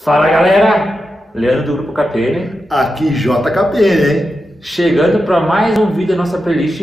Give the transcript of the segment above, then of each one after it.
Fala galera, Leandro do Grupo KPN, Aqui JKPN, hein? chegando para mais um vídeo da nossa playlist.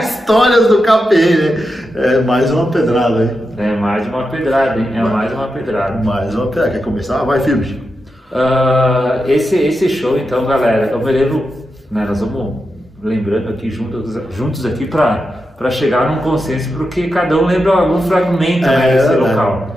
Histórias do KPN, né? É mais uma pedrada, hein? É mais uma pedrada, hein? É mais uma pedrada. Mais uma pedrada. Quer começar? Vai, filme, Chico. Ah, esse, esse show, então, galera, eu me lembro, né, nós vamos lembrando aqui juntos, juntos aqui para chegar num consenso, porque cada um lembra algum fragmento né, É, desse é. local.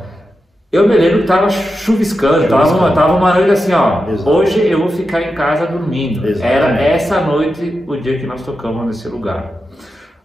Eu me lembro que tava chuviscando, tava, uma, Chuviscando. tava uma noite assim, ó. Exato. Hoje eu vou ficar em casa dormindo. Exatamente. Era essa noite o dia que nós tocamos nesse lugar.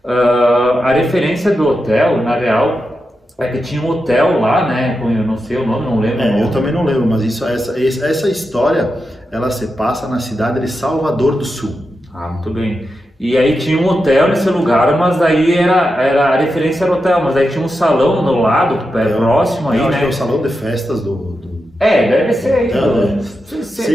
Ah, a referência do hotel, na real, é que tinha um hotel lá, né? com- Eu não sei o nome, não lembro. É, eu também não lembro, mas isso, essa essa história, ela se passa na cidade de Salvador do Sul. Ah, muito bem. E aí tinha um hotel nesse lugar, mas daí era, era a referência era hotel, mas aí tinha um salão no lado, próximo aí, eu acho que é né? o salão de festas do... do... É, deve ser aí. É, do- né? Não sei se Sim,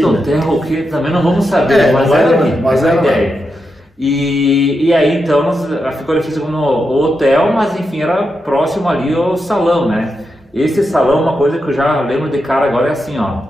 do né? hotel ou o que, também não vamos saber, É, mas era era, mas é era ideia. E, e aí então nós- ficou referência como o hotel, mas enfim, era próximo ali ao salão, né? Esse salão, uma coisa que eu já lembro de cara agora é assim, ó.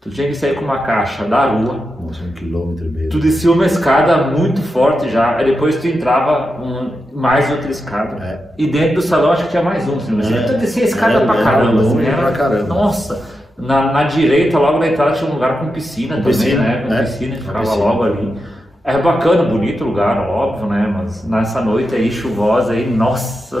Tu tinha que sair com uma caixa da rua, Um quilômetro e meio. Tu descia uma escada muito forte já, aí depois tu entrava um, mais outra escada. É. E dentro do salão acho que tinha mais um. É. Tu descia a escada Era- pra era caramba. assim, pra caramba. Nossa, na, na direita, logo na entrada, tinha um lugar com piscina Com também, piscina, né? Com é. piscina, ficava piscina. logo ali. É bacana, bonito lugar, óbvio, né? Mas nessa noite aí, chuvosa aí, nossa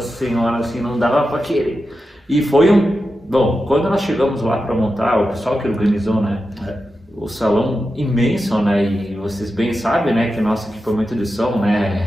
senhora, assim, não dava pra querer. E foi um. Bom, quando nós chegamos lá para montar, o pessoal que organizou, né? É. o salão imenso, né? E vocês bem sabem, né, que nosso equipamento de som, né,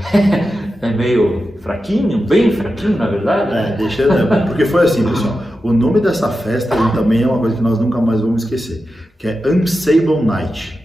é meio fraquinho, bem fraquinho, na verdade. É, deixa, né, porque foi assim, pessoal. O nome dessa festa também é uma coisa que nós nunca mais vamos esquecer, que é Unsable Night.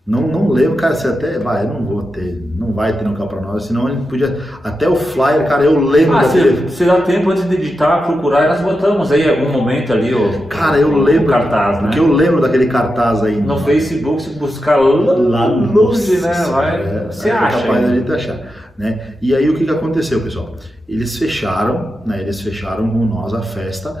Não, não lembro, cara, você até vai, eu não vou ter, não vai ter no para nós, senão a gente podia até o flyer, cara, eu lembro Ah, daquele. se, se dá tempo antes de editar, procurar, nós botamos aí algum momento ali o, Cara, eu o lembro, cartaz, né? porque eu lembro daquele cartaz aí No Facebook, se buscar lá, longe, né, vai, é, você é acha. capaz da hein? gente achar, né? E aí o que que aconteceu, pessoal? Eles fecharam, né? Eles fecharam com nós a festa,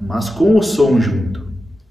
mas com o som junto.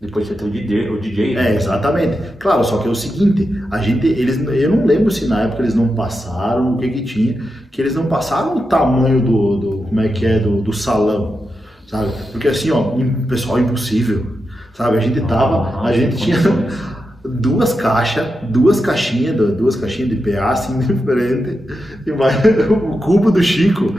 Depois você tem o DJ, o DJ É, exatamente. Claro, só que é o seguinte, a gente, eles, eu não lembro se na época eles não passaram, o que que tinha, que eles não passaram o tamanho do, do como é que é, do, do salão, sabe? Porque assim, ó, pessoal, impossível, sabe? A gente tava, a gente tinha duas caixas, duas caixinhas, du- duas caixinhas de PA, assim, diferente, e vai, o cubo do Chico,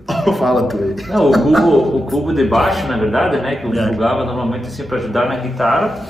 fala tu aí. Não, o cubo, o cubo de baixo, na verdade, né? Que eu É. jogava normalmente assim para ajudar na guitarra.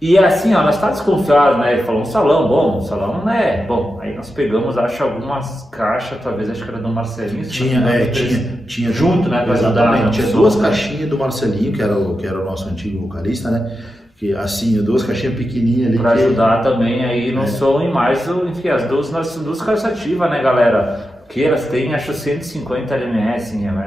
E é assim, ó, nós tá desconfiado, né? Ele falou um salão, bom, um salão não é. Bom, aí nós pegamos, acho, algumas caixas, talvez acho que era do Marcelinho. Tinha, é, tinha, tinha junto, né, Exatamente. Tinha duas caixinhas do Marcelinho, que era o, que era o nosso antigo vocalista, né? Que assim, duas caixinhas pequenininhas ali. Pra que- ajudar também aí no É. som e mais, enfim, as duas, nós, duas cansativas, né, galera? Que elas têm, acho, 150 LMS, não é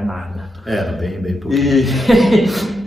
nada. Era bem, bem pouquinho. E,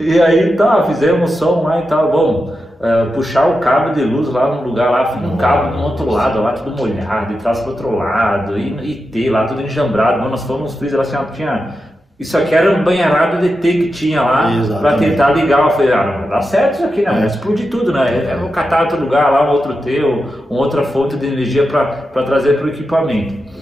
e aí tá, fizemos som lá e tal. Bom, eh, puxar o cabo de luz lá num lugar lá, um Nossa. cabo do outro lado, lá tudo molhado, e trás pro outro lado, e, e T lá, tudo enjambrado. Bom, nós fomos nos freezer, assim, tinha. Isso aqui era um banheirado de T que tinha lá pra Exatamente. tentar ligar. Eu falei, ah, não dar certo isso aqui, né? É. Vai explodir tudo, né? Eu vou catar outro lugar lá, um outro T, ou uma outra fonte de energia para trazer pro equipamento.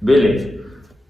Beleza.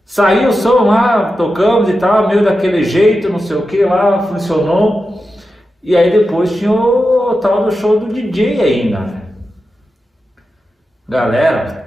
Saiu o som lá, tocamos e tal, meio daquele jeito, não sei o que lá, funcionou. E aí depois tinha o, tal do show do DJ ainda, né? Galera,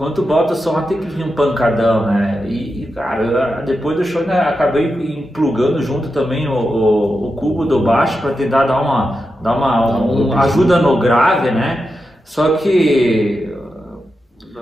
quando bota o som tem que vir um pancadão, né? E, e, cara, eu, depois do show né, acabei plugando junto também o, o, o cubo do baixo para tentar dar uma, dar uma um ajuda no grave, né? Só que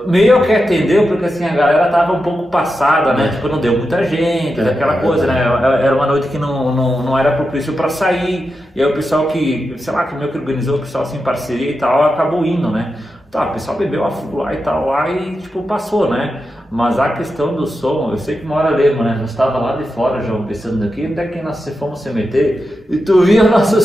meio que atendeu, porque assim, a galera tava um pouco passada, né? É. Tipo, não deu muita gente, É, daquela é coisa, né? Era uma noite que não, não, não era propício para sair, e aí o pessoal que, sei lá, que meio que organizou o pessoal assim, parceria e tal, acabou indo, né? Tá, o pessoal bebeu a lá e tal, lá e tipo, passou, né? Mas a questão do som, eu sei que uma hora lembro, né? Nós estava lá de fora, João, pensando daqui, onde é que nós fomos se meter, e tu via o nosso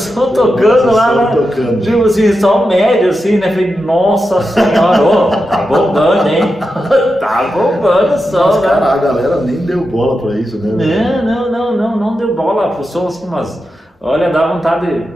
som tocando Nosso lá, som né? tocando. Tipo assim, só médio assim, né? Falei, nossa senhora, ô, tá bombando, hein? tá bombando o som, Mas, né? a galera nem deu bola pra isso, né? Não, não, não, não, não deu bola pro som, assim, umas, Olha, dá vontade.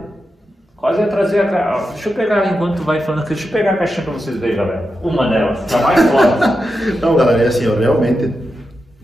Quase ia trazer a ca... Deixa eu pegar enquanto tu vai falando aqui, deixa eu pegar a caixinha pra vocês verem, galera. Uma delas, tá mais forte. Não, galera, é assim, realmente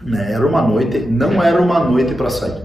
né, era uma noite, não era uma noite para sair.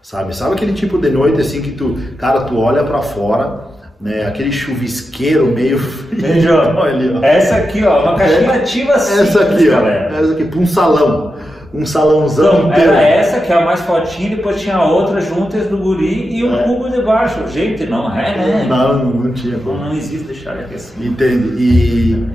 Sabe? Sabe aquele tipo de noite assim que tu, cara, tu olha para fora, né, aquele chuvisqueiro meio Veja, ali, ó. essa aqui, ó, uma caixinha é, ativa simples, essa aqui, galera. Ó, essa aqui, pra um salão um salãozão inteiro. Era essa que é a mais fortinha, depois tinha outra juntas do guri e um é. cubo debaixo. Gente, não é, né? Não, não, tinha. Não, não existe deixar assim. Entende? E.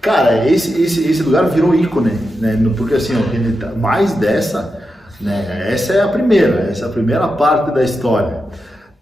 Cara, esse, esse, esse lugar virou ícone, né? Porque assim, tá, mais dessa, né? Essa é a primeira, essa é a primeira parte da história.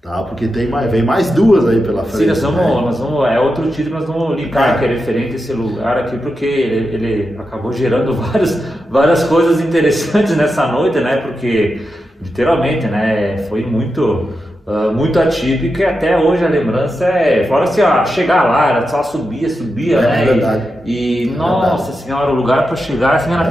Tá? Porque tem mais, vem mais duas aí pela frente. Sim, nós vamos, né? nós vamos, é outro título, nós vamos linkar é. que é referente a esse lugar aqui, porque ele, ele acabou gerando vários, várias coisas interessantes nessa noite, né? Porque literalmente, né? Foi muito, uh, muito atípico e até hoje a lembrança é, fora assim, ó, chegar lá, era só subia, subia, é, né? É verdade. E, e é nossa verdade. senhora, o lugar para chegar assim era é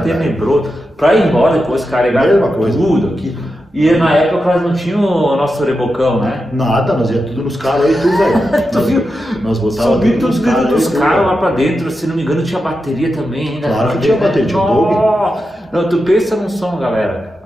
tenebroso. Para ir embora depois carregar tudo aqui. E na época nós não tínhamos o nosso rebocão, né? Nada, nós ia tudo nos carros aí, tu, velho. tu viu? Nós botávamos Subi tudo dos caras lá pra dentro, se não me engano tinha bateria também ainda. Claro que tinha bateria, tinha um Não, tu pensa num som, galera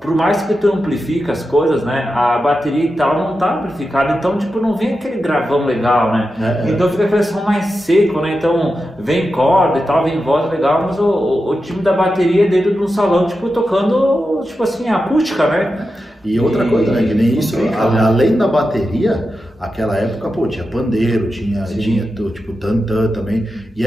por mais que tu amplifique as coisas, né, a bateria e tal não tá amplificada, então tipo não vem aquele gravão legal, né? É, é. Então fica aquele som mais seco, né? Então vem corda e tal, vem voz legal, mas o, o, o time da bateria é dentro de um salão, tipo tocando, tipo assim, acústica, né? E outra e, coisa, né, que nem isso, né? além da bateria, aquela época, pô, tinha pandeiro, tinha, tinha tipo tantã também, e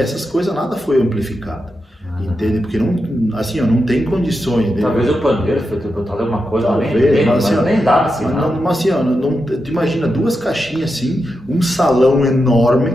essas coisas nada foi amplificado. Entende? Porque não, assim, ó, não tem condições. Né? Talvez o pandeiro foi botado alguma coisa, Talvez, nem, nem, mas, assim, nem dá assim. Mas, não. mas assim, ó, não, tu imagina duas caixinhas assim, um salão enorme,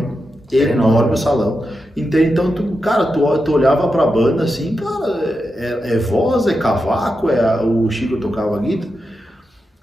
enorme, enorme o salão. Então, tu, cara, tu, tu olhava pra banda assim, cara, é, é voz, é cavaco, é, o Chico tocava guitarra,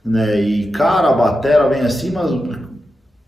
né? E, cara, a batera vem assim, mas,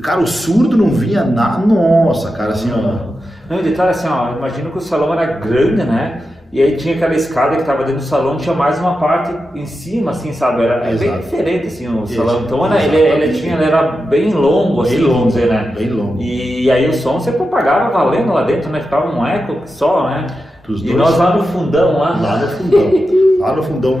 cara, o surdo não vinha nada. Nossa, cara, assim, ó não, detalhe assim, ó, imagina que o salão era grande, né? E aí tinha aquela escada que estava dentro do salão, tinha mais uma parte em cima, assim, sabe? Era é bem diferente, assim, o Isso, salão. Então era, ele, ele, tinha, ele era bem longo, assim, bem longo, dizer, né? Bem longo. E aí o som você propagava valendo lá dentro, né? Ficava um eco só, né? Dos e nós lá no fundão, lá. Lá no fundão. lá no fundão,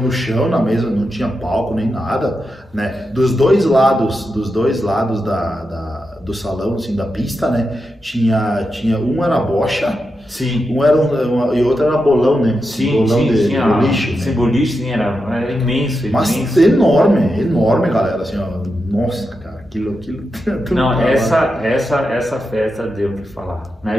no chão, na mesa, não tinha palco nem nada, né? Dos dois lados, dos dois lados da, da do salão, assim, da pista, né? Tinha, tinha um era bocha, sim. um era um, e outro era bolão, né? Sim, bolão sim, de, tinha, boliche, né? Sim, boliche, sim, era, era imenso, Mas imenso. enorme, enorme, galera, assim, ó, nossa, cara, aquilo, aquilo. Não, essa, essa, essa festa deu o que falar, né?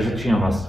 Já tinha umas.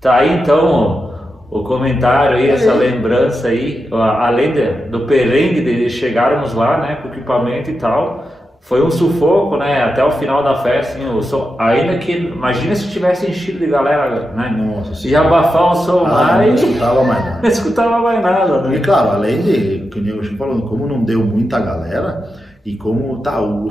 Tá aí então o comentário aí, essa lembrança aí, além de, do perrengue de chegarmos lá, né, com equipamento e tal, foi um sufoco, né? Até o final da festa, assim, o som, ainda que, imagina se tivesse enchido de galera, né? Nossa, e abafar o som ah, mais. Não escutava mais nada. Não escutava mais nada, né? E claro, além de, que falando, como não deu muita galera, e como tá, o,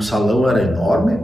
salão era enorme,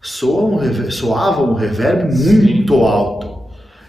soa um, soava um reverb muito Sim. alto.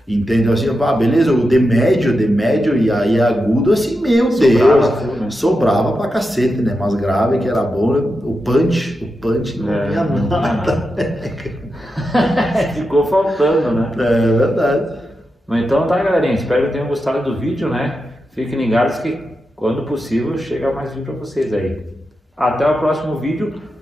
Entendeu? Assim, ah, beleza, o de médio, de médio e aí agudo, assim, meu sobrava, Deus, assim, né? sobrava pra cacete, né? Mas grave que era bom, né? o punch, o punch não é, vinha nada. Ficou faltando, né? É verdade. Mas então tá, galerinha, espero que tenham gostado do vídeo, né? Fiquem ligados que quando possível chega mais vídeo pra vocês aí. Até o próximo vídeo,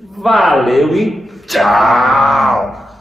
valeu e tchau!